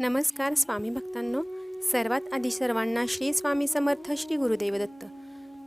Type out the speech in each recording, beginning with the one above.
नमस्कार स्वामी भक्तांनो. सर्वात आधी सर्वांना श्री स्वामी समर्थ श्री गुरुदेव दत्त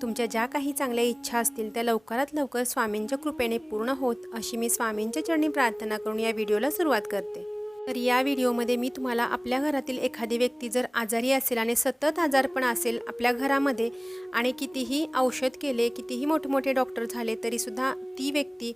तुमच्या ज्या काही चांगल्या इच्छा असतील त्या लवकरात लवकर स्वामींच्या कृपेने पूर्ण होत अशी मी स्वामींच्या चरणी प्रार्थना करून या व्हिडिओला सुरुवात करते. तर या व्हिडिओमध्ये मी तुम्हाला आपल्या घरातील एखादी व्यक्ती जर आजारी असेल आणि सतत आजारपण असेल आपल्या घरामध्ये आणि कितीही औषध केले कितीही मोठमोठे डॉक्टर झाले तरीसुद्धा ती व्यक्ती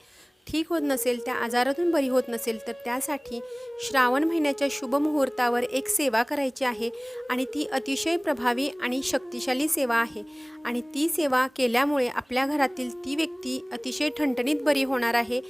ठीक होत नसेल त्या आजारातून बरी होत नसेल तर त्यासाठी श्रावण महिन्याच्या शुभ मुहूर्तावर एक सेवा करायची आहे आणि ती अतिशय प्रभावी आणि शक्तिशाली सेवा आहे. आणि ती सेवा केल्यामुळे आपल्या घरातील ती व्यक्ती अतिशय ठणठणीत बरी होणार आहे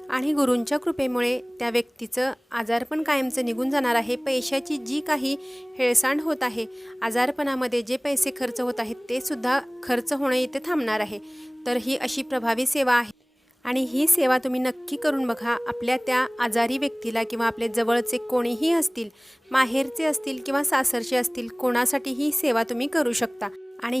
आणि गुरूंच्या कृपेमुळे त्या व्यक्तीचं आजारपण कायमचं निघून जाणार आहे. पैशाची जी काही हेळसांड होत आहे आजारपणामध्ये जे पैसे खर्च होत आहेत ते सुद्धा खर्च होणं इथे थांबणार आहे. तर ही अशी प्रभावी सेवा आहे. आणि ही सेवा तुम्ही नक्की करून बघा. आपल्या त्या आजारी व्यक्तीला किंवा आपले जवळचे कोणीही असतील माहेरचे असतील किंवा सासरचे असतील कोणासाठी ही सेवा तुम्ही करू शकता. आणि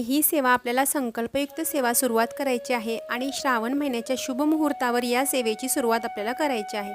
ही सेवा आपल्याला संकल्पयुक्त सेवा सुरुवात करायची आहे आणि श्रावण महिन्याच्या शुभ मुहूर्तावर या सेवेची सुरुवात आपल्याला करायची आहे.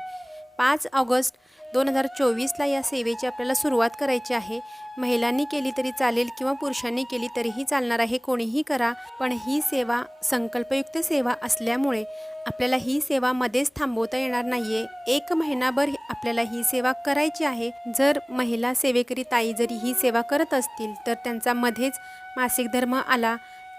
पाच ऑगस्ट दोन हजार चोवीसला या सेवेची आपल्याला सुरुवात करायची आहे. महिलांनी केली तरी चालेल किंवा पुरुषांनी केली तरीही चालणार आहे कोणीही करा. पण ही सेवा संकल्पयुक्त सेवा असल्यामुळे आपल्याला ही सेवा मध्येच थांबवता येणार नाही आहे एक महिनाभर आपल्याला ही सेवा करायची आहे. जर महिला सेवेकरी ताई जरी ही सेवा करत असतील तर त्यांचा मध्येच मासिक धर्म आला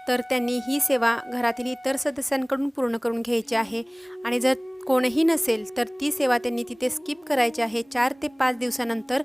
तर त्यांनी ही सेवा घरातील इतर सदस्यांकडून पूर्ण करून घ्यायची आहे. आणि जर कोणही नसेल तर ती सेवा त्यांनी तिथे स्किप करायची आहे. चार ते पाच दिवसानंतर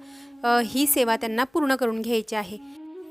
ही सेवा त्यांना पूर्ण करून घ्यायची आहे.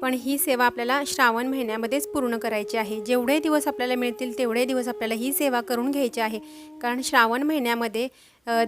पण ही सेवा आपल्याला श्रावण महिन्यामध्येच पूर्ण करायची आहे. जेवढे दिवस आपल्याला मिळतील तेवढे दिवस आपल्याला ही सेवा करून घ्यायची आहे. कारण श्रावण महिन्यामध्ये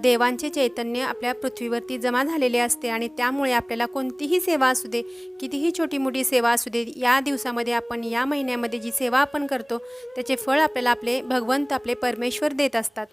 देवांचे चैतन्य आपल्या पृथ्वीवरती जमा झालेले असते आणि त्यामुळे आपल्याला कोणतीही सेवा असू दे कितीही छोटी मोठी सेवा असू दे या दिवसामध्ये आपण या महिन्यामध्ये जी सेवा आपण करतो त्याचे फळ आपल्याला आपले भगवंत आपले परमेश्वर देत असतात.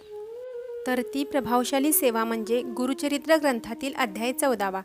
तर ती प्रभावशाली सेवा म्हणजे गुरुचरित्र ग्रंथातील अध्याय चौदावा.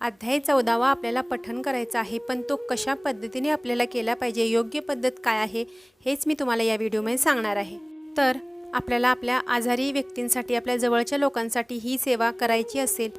अध्याय चौदावा आपल्याला पठन करायचा आहे पण तो कशा पद्धतीने आपल्याला केला पाहिजे योग्य पद्धत काय आहे हेच मी तुम्हाला या व्हिडिओमध्ये सांगणार आहे. तर आपल्याला आपल्या आजारी व्यक्तींसाठी आपल्या जवळच्या लोकांसाठी ही सेवा करायची असेल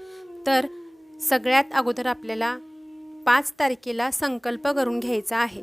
तर सगळ्यात अगोदर आपल्याला पाच तारखेला संकल्प करून घ्यायचा आहे.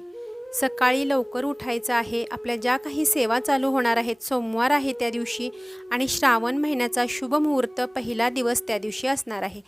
सकाळी लवकर उठायचं आहे. आपल्या ज्या काही सेवा चालू होणार आहेत सोमवार आहे त्या दिवशी आणि श्रावण महिन्याचा शुभ मुहूर्त पहिला दिवस त्या दिवशी असणार आहे.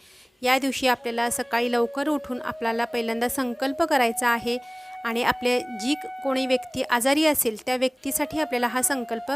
या दिवशी आपल्याला सकाळी लवकर उठून आपल्याला पहिल्यांदा संकल्प करायचा आहे. आणि आपल्या जी कोणी व्यक्ती आजारी असेल त्या व्यक्तीसाठी आपल्याला हा संकल्प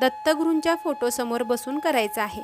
दत्तगुरूंच्या फोटोसमोर बसून करायचा आहे.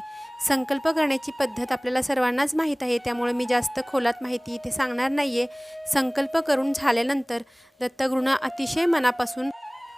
संकल्प करण्याची पद्धत आपल्याला सर्वांनाच माहीत आहे त्यामुळे मी जास्त खोलात माहिती इथे सांगणार नाही आहे संकल्प करून झाल्यानंतर दत्तगुरूंना अतिशय मनापासून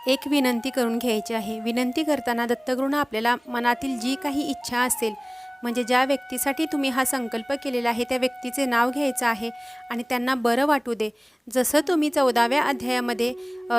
एक विनंती करून घ्यायची आहे. विनंती करताना दत्तगुरूंना आपल्याला मनातील जी काही इच्छा असेल म्हणजे ज्या व्यक्तीसाठी तुम्ही हा संकल्प केलेला आहे त्या व्यक्तीचे नाव घ्यायचं आहे आणि त्यांना बरं वाटू दे. जसं तुम्ही चौदाव्या अध्यायामध्ये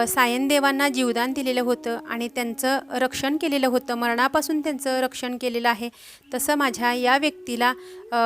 सायनदेवांना जीवदान दिलेलं होतं आणि त्यांचं रक्षण केलेलं होतं मरणापासून त्यांचं रक्षण केलेलं आहे तसं माझ्या या व्यक्तीला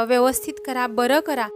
व्यवस्थित करा बरं करा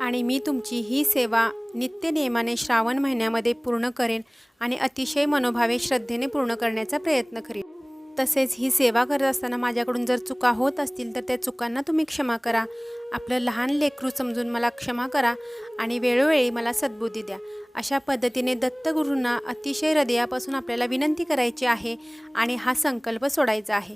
आणि मी तुमची ही सेवा नित्यनियमाने श्रावण महिन्यामध्ये पूर्ण करेन आणि अतिशय मनोभावे श्रद्धेने पूर्ण करण्याचा प्रयत्न करेन. तसेच ही सेवा करत असताना माझ्याकडून जर चुका होत असतील तर त्या चुकांना तुम्ही क्षमा करा. आपलं लहान लेकरू समजून मला क्षमा करा आणि वेळोवेळी मला सद्बुद्धी द्या. अशा पद्धतीने दत्तगुरूंना अतिशय हृदयापासून आपल्याला विनंती करायची आहे आणि हा संकल्प सोडायचा आहे.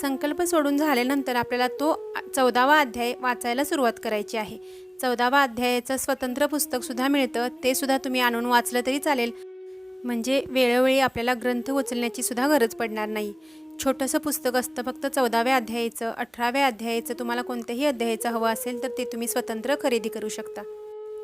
संकल्प सोडून झाल्यानंतर आपल्याला तो चौदावा अध्याय वाचायला सुरुवात करायची आहे. चौदावा अध्यायाचं स्वतंत्र पुस्तकसुद्धा मिळतं. ते सुद्धा तुम्ही आणून वाचलं तरी चालेल. म्हणजे वेळोवेळी आपल्याला ग्रंथ उचलण्याची सुद्धा गरज पडणार नाही. छोटंसं पुस्तक असतं फक्त चौदाव्या अध्यायाचं अठराव्या अध्यायाचं तुम्हाला कोणत्याही अध्यायाचं हवं असेल तर ते तुम्ही स्वतंत्र खरेदी करू शकता.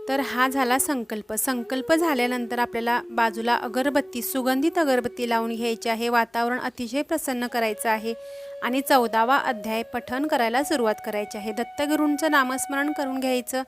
तर हा झाला संकल्प. संकल्प झाल्यानंतर आपल्याला बाजूला अगरबत्ती सुगंधित अगरबत्ती लावून घ्यायची आहे. वातावरण अतिशय प्रसन्न करायचं आहे आणि चौदावा अध्याय पठण करायला सुरुवात करायची आहे. दत्तगुरूंचं नामस्मरण करून घ्यायचं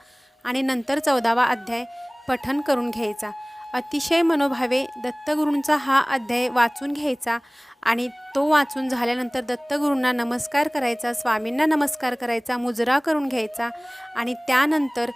आणि नंतर चौदावा अध्याय पठण करून घ्यायचा. अतिशय मनोभावे दत्तगुरूंचा हा अध्याय वाचून घ्यायचा आणि तो वाचून झाल्यानंतर दत्तगुरूंना नमस्कार करायचा स्वामींना नमस्कार करायचा मुजरा करून घ्यायचा आणि त्यानंतर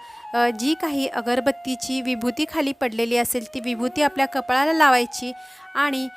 जी काही अगरबत्तीची विभूती खाली पडलेली असेल ती विभूती आपल्या कपाळाला लावायची आणि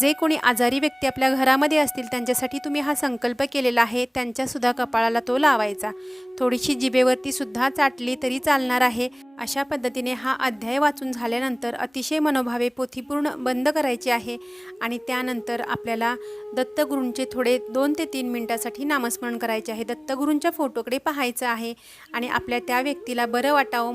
जे कोणी आजारी व्यक्ती आपल्या घरामध्ये असतील त्यांच्यासाठी तुम्ही हा संकल्प केलेला आहे त्यांच्यासुद्धा कपाळाला तो लावायचा. थोडीशी जिभेवरतीसुद्धा चाटली तरी चालणार आहे. अशा पद्धतीने हा अध्याय वाचून झाल्यानंतर अतिशय मनोभावे पोथी पूर्ण बंद करायची आहे आणि त्यानंतर आप आपल्याला दत्तगुरूंचे थोडे दोन ते तीन मिनटासाठी नामस्मरण करायचे आहे. दत्तगुरूंच्या फोटोकडे पाहायचं आहे आणि आपल्या त्या व्यक्तीला बरं वाटावं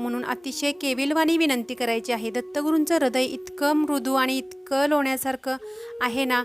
म्हणून अतिशय केविलवाणी विनंती करायची आहे. दत्तगुरूंचं हृदय इतकं मृदू आणि इतकं लोण्यासारखं आहे ना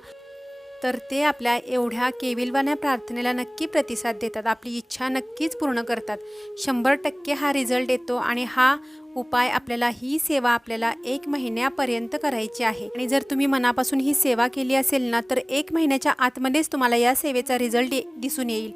तर ते आपल्या एवढ्या केविलवाण्या प्रार्थनेला नक्की प्रतिसाद देतात. आपली इच्छा नक्कीच पूर्ण करतात. शंभर टक्के हा रिझल्ट येतो आणि हा उपाय आपल्याला ही सेवा आपल्याला एक महिन्यापर्यंत करायची आहे. आणि जर तुम्ही मनापासून ही सेवा केली असेल ना तर एक महिन्याच्या आतमध्येच तुम्हाला या सेवेचा रिझल्ट दिसून येईल.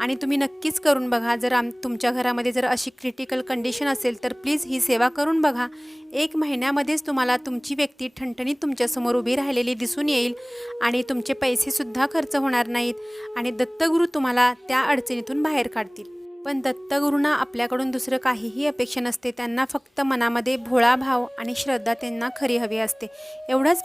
आणि तुम्ही नक्कीच करून बघा जर आम तुमच्या घरामध्ये जर अशी क्रिटिकल कंडिशन असेल तर प्लीज ही सेवा करून बघा. एक महिन्यामध्येच तुम्हाला तुमची व्यक्ती ठणठणीत तुमच्यासमोर उभी राहिलेली दिसून येईल आणि तुमचे पैसेसुद्धा खर्च होणार नाहीत आणि दत्तगुरू तुम्हाला त्या अडचणीतून बाहेर काढतील. पण दत्तगुरूंना आपल्याकडून दुसरं काहीही अपेक्षा नसते. त्यांना फक्त मनामध्ये भोळा भाव आणि श्रद्धा त्यांना खरी हवी असते. एवढंच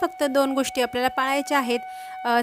फक्त दोन गोष्टी आपल्याला पाळायच्या आहेत.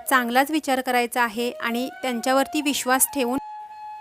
चांगलाच विचार करायचा आहे आणि त्यांच्यावरती विश्वास ठेवून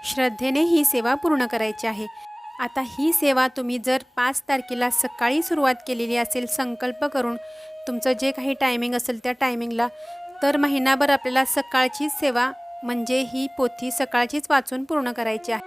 श्रद्धेने ही सेवा पूर्ण करायची आहे. आता ही सेवा तुम्ही जर पाच तारखेला सकाळी सुरुवात केलेली असेल संकल्प करून तुमचं जे काही टायमिंग असेल त्या टायमिंगला तर महिनाभर आपल्याला सकाळचीच सेवा म्हणजे ही पोथी सकाळचीच वाचून पूर्ण करायची आहे.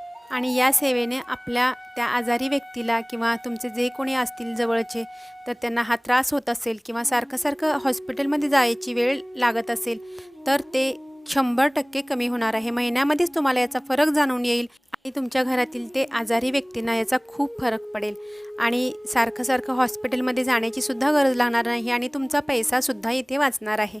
आणि या सेवेने आपल्या त्या आजारी व्यक्तीला किंवा तुमचे जे कोणी असतील जवळचे तर त्यांना हा त्रास होत असेल किंवा सारखं सारखं हॉस्पिटलमध्ये जायची वेळ लागत असेल तर ते शंभर टक्के कमी होणार आहे. महिन्यामध्येच तुम्हाला याचा फरक जाणून येईल आणि तुमच्या घरातील ते आजारी व्यक्तींना याचा खूप फरक पडेल. आणि सारखं सारखं हॉस्पिटलमध्ये जाण्याची सुद्धा गरज लागणार नाही आणि तुमचा पैसासुद्धा इथे वाचणार आहे.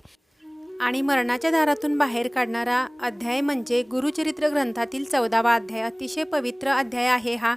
आणि मरणाच्या दारातून बाहेर काढणारा अध्याय म्हणजे गुरुचरित्र ग्रंथातील चौदावा अध्याय. अतिशय पवित्र अध्याय आहे हा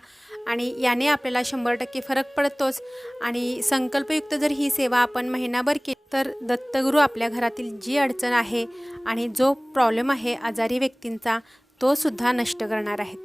आणि याने आपल्याला शंभर टक्के फरक पडतोच. आणि संकल्पयुक्त जर ही सेवा आपण महिनाभर केली तर दत्तगुरू आपल्या घरातील जी अडचण आहे आणि जो प्रॉब्लेम आहे आजारी व्यक्तींचा तो सुद्धा नष्ट करणार आहेत.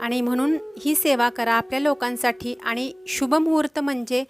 आणि म्हणून ही सेवा करा आपल्या लोकांसाठी आणि शुभमुहूर्त म्हणजे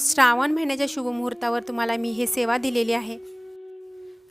श्रावण महिन्याच्या शुभमुहूर्तावर तुम्हाला मी हे सेवा दिलेली आहे.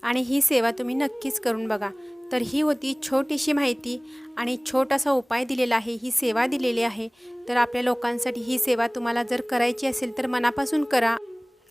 आणि ही सेवा तुम्ही नक्कीच करून बघा. तर ही होती छोटीशी माहिती आणि छोटासा उपाय दिलेला आहे ही सेवा दिलेली आहे. तर आपल्या लोकांसाठी ही सेवा तुम्हाला जर करायची असेल तर मनापासून करा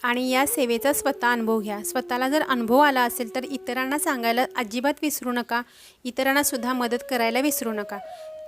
आणि या सेवेचा स्वतः अनुभव घ्या. स्वतःला जर अनुभव आला असेल तर इतरांना सांगायला अजिबात विसरू नका. इतरांनासुद्धा मदत करायला विसरू नका.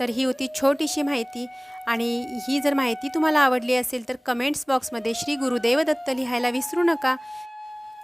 तर ही होती छोटीशी माहिती आणि ही जर माहिती तुम्हाला आवडली असेल तर कमेंट्स बॉक्समध्ये श्री गुरुदेव दत्त लिहायला विसरू नका.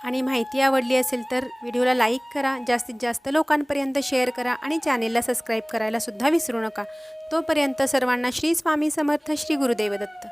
आणि माहिती आवडली असेल तर व्हिडिओला लाईक करा जास्तीत जास्त लोकांपर्यंत शेअर करा आणि चॅनेलला सबस्क्राईब करायला सुद्धा विसरू नका. तोपर्यंत सर्वांना श्री स्वामी समर्थ श्री गुरुदेव दत्त.